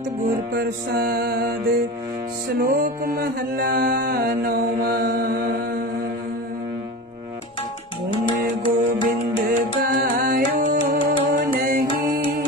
ਸਤਿਗੁਰ ਪ੍ਰਸਾਦ ਸ਼ਲੋਕ ਮਹਲਾ ਨੌਵਾਂ। ਗੁਣ ਗੋਬਿੰਦ ਗਾਇਓ ਨਹੀਂ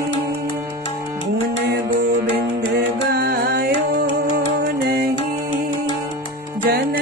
ਗੁਣ ਗੋਬਿੰਦ ਗਾਇਓ ਨਹੀਂ ਜਨ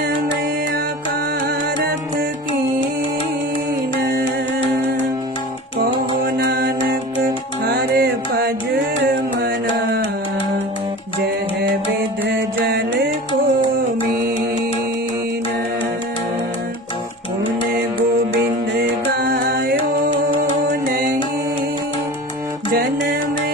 जनमे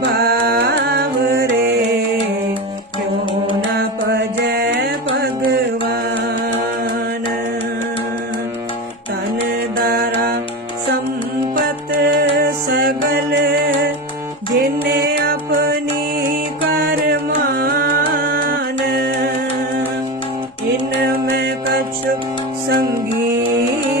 生命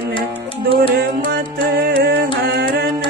ਮਨ ਦੁਰਮਤ ਹਰਨ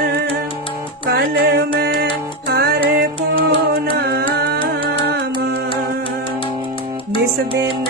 ਕਲ ਮੈਂ ਹਰ ਕੋ ਨਾਮ। ਨਿਸ ਦਿਨ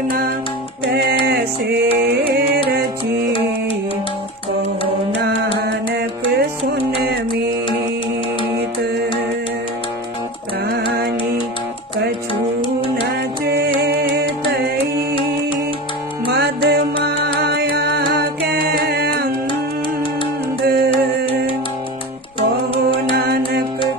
कृष्ण तैसे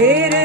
मेरे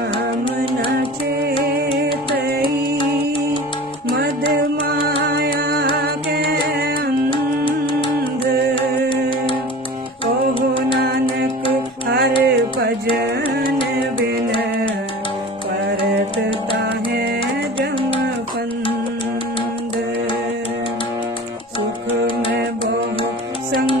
isang